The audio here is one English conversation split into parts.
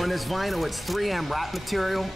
On this vinyl, it's 3M wrap material.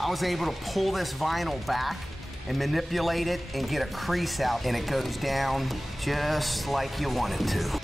I was able to pull this vinyl back and manipulate it and get a crease out, and it goes down just like you want it to.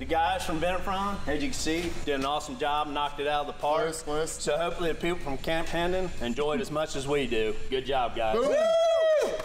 The guys from Vennefron, as you can see, did an awesome job, knocked it out of the park. Close, close. So hopefully the people from Camp Hendon enjoyed as much as we do. Good job, guys.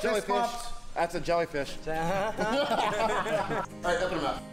Jellyfish. Bumps. That's a jellyfish. All right, open them up.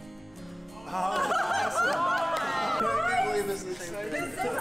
I can't believe this is Awesome!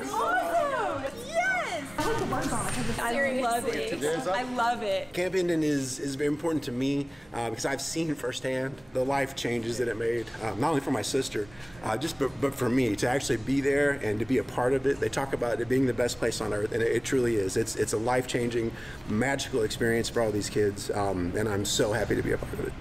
Work on it. I love it. I love it. Camp Hendon is, is very important to me uh, because I've seen firsthand the life changes that it made, um, not only for my sister, uh, just but, but for me to actually be there and to be a part of it. They talk about it being the best place on earth, and it, it truly is. It's it's a life changing, magical experience for all these kids, um, and I'm so happy to be a part of it.